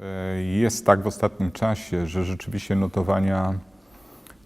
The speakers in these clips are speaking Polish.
E, Jest tak w ostatnim czasie, że rzeczywiście notowania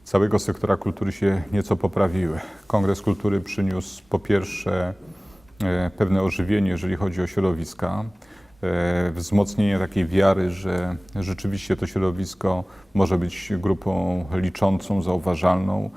całego sektora kultury się nieco poprawiły. Kongres Kultury przyniósł po pierwsze e, pewne ożywienie, jeżeli chodzi o środowiska, e, wzmocnienie takiej wiary, że rzeczywiście to środowisko może być grupą liczącą, zauważalną,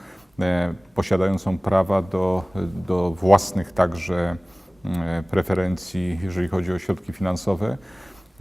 posiadającą prawa do, do własnych także preferencji, jeżeli chodzi o środki finansowe.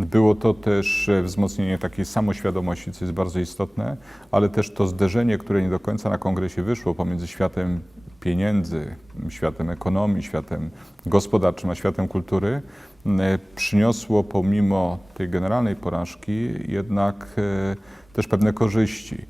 Było to też e, wzmocnienie takiej samoświadomości, co jest bardzo istotne, ale też to zderzenie, które nie do końca na kongresie wyszło pomiędzy światem pieniędzy, światem ekonomii, światem gospodarczym, a światem kultury, e, przyniosło pomimo tej generalnej porażki jednak e, też pewne korzyści.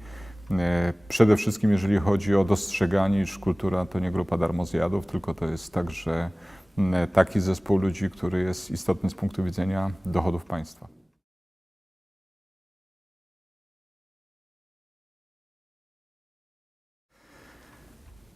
E, Przede wszystkim jeżeli chodzi o dostrzeganie, iż kultura to nie grupa darmozjadów, tylko to jest także m, taki zespół ludzi, który jest istotny z punktu widzenia dochodów państwa.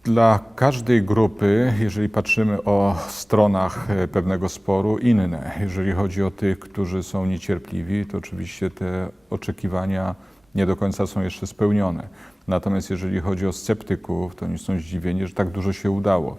Dla każdej grupy, jeżeli patrzymy o stronach e, pewnego sporu, inne. Jeżeli chodzi o tych, którzy są niecierpliwi, to oczywiście te oczekiwania nie do końca są jeszcze spełnione. Natomiast jeżeli chodzi o sceptyków, to oni są zdziwieni, że tak dużo się udało.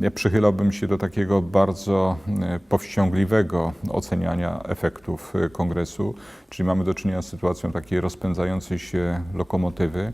Ja przychylałbym się do takiego bardzo e, powściągliwego oceniania efektów e, kongresu, czyli mamy do czynienia z sytuacją takiej rozpędzającej się lokomotywy.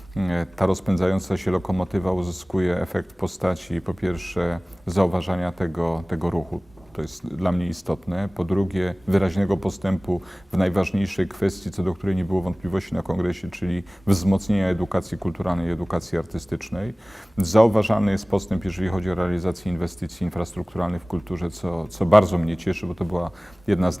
E, Ta rozpędzająca się lokomotywa uzyskuje efekt postaci po pierwsze zauważania tego, tego ruchu, to jest dla mnie istotne. Po drugie, wyraźnego postępu w najważniejszej kwestii, co do której nie było wątpliwości na kongresie, czyli wzmocnienia edukacji kulturalnej i edukacji artystycznej. Zauważany jest postęp, jeżeli chodzi o realizację inwestycji infrastrukturalnych w kulturze, co, co bardzo mnie cieszy, bo to była jedna z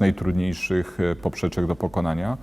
najtrudniejszych e, poprzeczek do pokonania.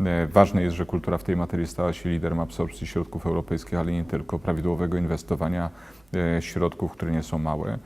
E, Ważne jest, że kultura w tej materii stała się liderem absorpcji środków europejskich, ale nie tylko, prawidłowego inwestowania e, środków, które nie są małe.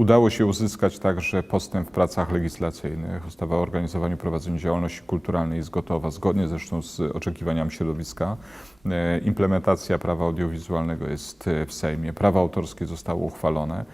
Udało się uzyskać także postęp w pracach legislacyjnych. Ustawa o organizowaniu i prowadzeniu działalności kulturalnej jest gotowa, zgodnie zresztą z oczekiwaniami środowiska. E, Implementacja prawa audiowizualnego jest e, w Sejmie, prawo autorskie zostało uchwalone,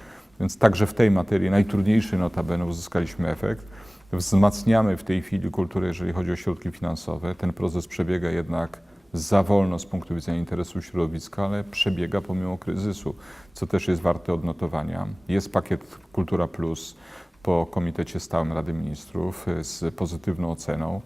więc także w tej materii, najtrudniejszej notabene, uzyskaliśmy efekt. Wzmacniamy w tej chwili kulturę, jeżeli chodzi o środki finansowe. Ten proces przebiega jednak za wolno z punktu widzenia interesu środowiska, ale przebiega pomimo kryzysu, co też jest warte odnotowania. Jest pakiet Kultura Plus po Komitecie Stałym Rady Ministrów y, z pozytywną oceną.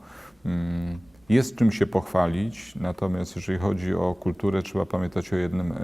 Mm, Jest czym się pochwalić, natomiast jeżeli chodzi o kulturę, trzeba pamiętać o jednym e,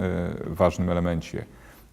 ważnym elemencie.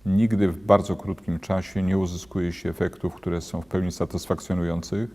Nigdy w bardzo krótkim czasie nie uzyskuje się efektów, które są w pełni satysfakcjonujących.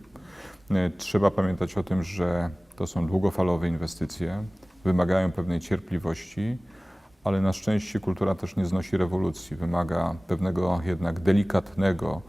E, Trzeba pamiętać o tym, że to są długofalowe inwestycje, wymagają pewnej cierpliwości, ale na szczęście kultura też nie znosi rewolucji, wymaga pewnego jednak delikatnego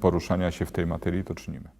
poruszania się w tej materii, to czynimy.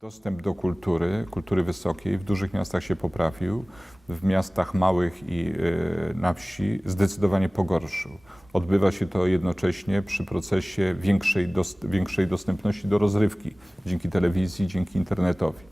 Dostęp do kultury, kultury wysokiej w dużych miastach się poprawił, w miastach małych i y, na wsi zdecydowanie pogorszył. Odbywa się to jednocześnie przy procesie większej, dost, większej dostępności do rozrywki dzięki telewizji, dzięki internetowi.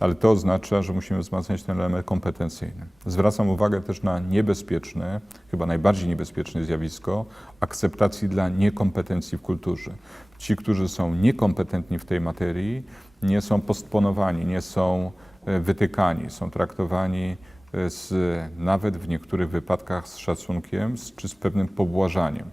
Ale to oznacza, że musimy wzmacniać ten element kompetencyjny. Zwracam uwagę też na niebezpieczne, chyba najbardziej niebezpieczne zjawisko akceptacji dla niekompetencji w kulturze. Ci, którzy są niekompetentni w tej materii, nie są postponowani, nie są e, wytykani, są traktowani e, z, nawet w niektórych wypadkach z szacunkiem z, czy z pewnym pobłażaniem,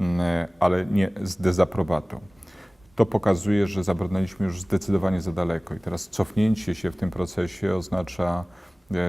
mm, e, ale nie z dezaprobatą. To pokazuje, że zabrnęliśmy już zdecydowanie za daleko i teraz cofnięcie się w tym procesie oznacza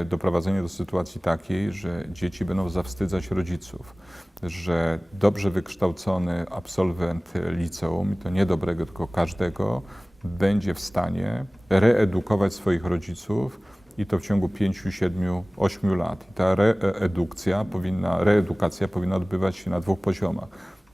doprowadzenie do sytuacji takiej, że dzieci będą zawstydzać rodziców, że dobrze wykształcony absolwent liceum, i to nie dobrego, tylko każdego, będzie w stanie reedukować swoich rodziców i to w ciągu 5, 7, 8 lat. I ta reedukcja powinna, reedukacja powinna odbywać się na dwóch poziomach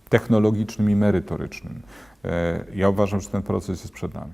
technologicznym i merytorycznym. E, Ja uważam, że ten proces jest przed nami.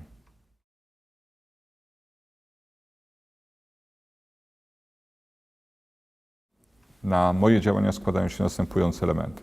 Na moje działania składają się następujące elementy.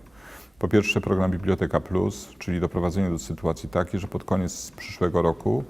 Po pierwsze program Biblioteka Plus, czyli doprowadzenie do sytuacji takiej, że pod koniec przyszłego roku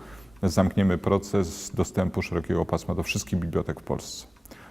zamkniemy proces dostępu szerokiego pasma do wszystkich bibliotek w Polsce.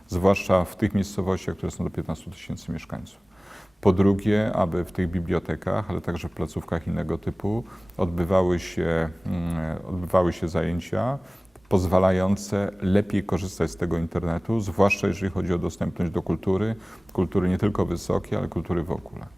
zwłaszcza w tych miejscowościach, które są do 15 tysięcy mieszkańców. Po drugie, aby w tych bibliotekach, ale także w placówkach innego typu odbywały się, mm, odbywały się zajęcia pozwalające lepiej korzystać z tego internetu, zwłaszcza jeżeli chodzi o dostępność do kultury, kultury nie tylko wysokiej, ale kultury w ogóle.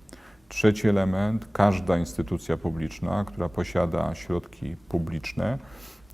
Trzeci element, każda instytucja publiczna, która posiada środki publiczne,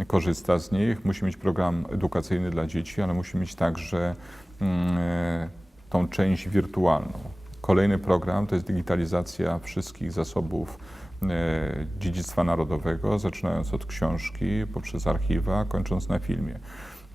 korzysta z nich, musi mieć program edukacyjny dla dzieci, ale musi mieć także mm, e, tą część wirtualną. Kolejny program to jest digitalizacja wszystkich zasobów e, dziedzictwa narodowego, zaczynając od książki, poprzez archiwa, kończąc na filmie.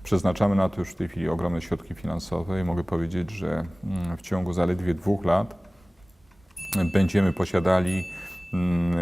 Przeznaczamy na to już w tej chwili ogromne środki finansowe i mogę powiedzieć, że mm, w ciągu zaledwie dwóch lat będziemy posiadali mm, e,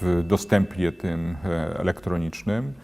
w dostępie tym e, elektronicznym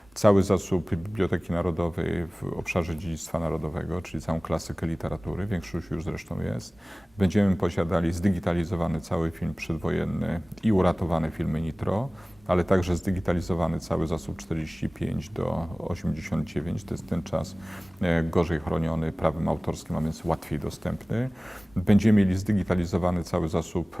cały zasób Biblioteki Narodowej w obszarze dziedzictwa narodowego, czyli całą klasykę literatury, większość już zresztą jest. Będziemy posiadali zdigitalizowany cały film przedwojenny i uratowane filmy Nitro, ale także zdigitalizowany cały zasób 45 do 89, to jest ten czas e, gorzej chroniony prawem autorskim, a więc łatwiej dostępny. Będziemy mieli zdigitalizowany cały zasób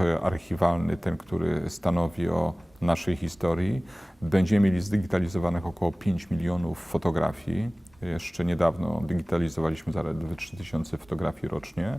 e, archiwalny, ten, który stanowi o naszej historii. Będziemy mieli zdigitalizowanych około 5 milionów fotografii. Jeszcze niedawno digitalizowaliśmy zaledwie 3000 fotografii rocznie.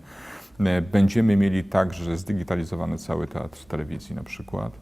E, Będziemy mieli także zdigitalizowany cały teatr telewizji na przykład.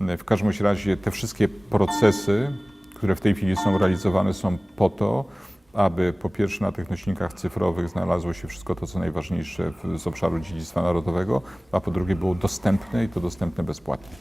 W każdym razie te wszystkie procesy, które w tej chwili są realizowane, są po to, aby po pierwsze na tych nośnikach cyfrowych znalazło się wszystko to, co najważniejsze w- z obszaru dziedzictwa narodowego, a po drugie było dostępne i to dostępne bezpłatnie.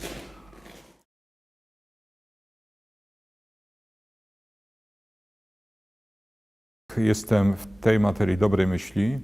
Jestem w tej materii dobrej myśli.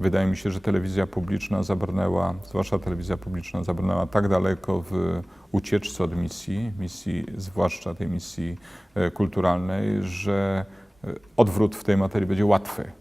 Wydaje mi się, że telewizja publiczna zabrnęła, zwłaszcza telewizja publiczna, zabrnęła tak daleko w ucieczce od misji, misji, zwłaszcza tej misji e, kulturalnej, że e, odwrót w tej materii będzie łatwy.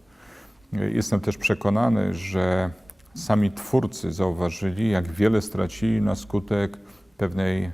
E, Jestem też przekonany, że sami twórcy zauważyli, jak wiele stracili na skutek pewnej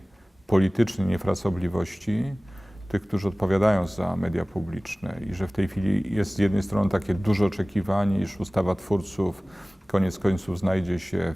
politycznej niefrasobliwości tych, którzy odpowiadają za media publiczne i że w tej chwili jest z jednej strony takie duże oczekiwanie, iż ustawa twórców koniec końców znajdzie się e,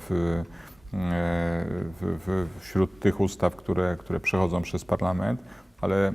w, w, wśród tych ustaw, które, które przechodzą przez parlament, ale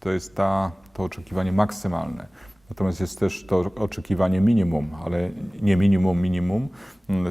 to jest ta, to oczekiwanie maksymalne. Natomiast jest też to oczekiwanie minimum, ale nie minimum, minimum,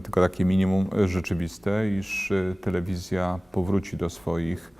tylko takie minimum rzeczywiste, iż e, telewizja powróci do swoich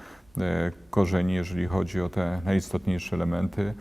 korzeni, jeżeli chodzi o te najistotniejsze elementy.